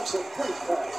Carson, great play.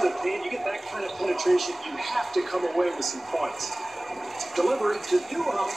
the you get that kind of penetration, you have to come away with some points. Deliver it to Newham. Um,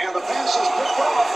and the pass is picked off.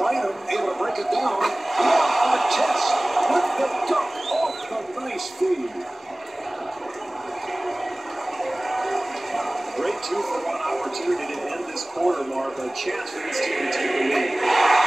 Bynum able to break it down. opportunity to end this quarter, Mark. A chance for this team to take the lead.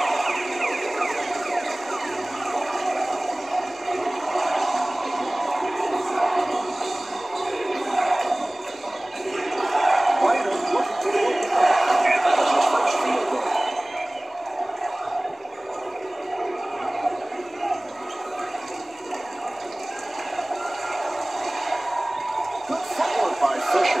Good footwork by Fisher.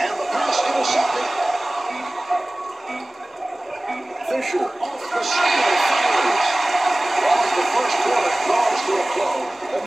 And the pass intercepted. Fisher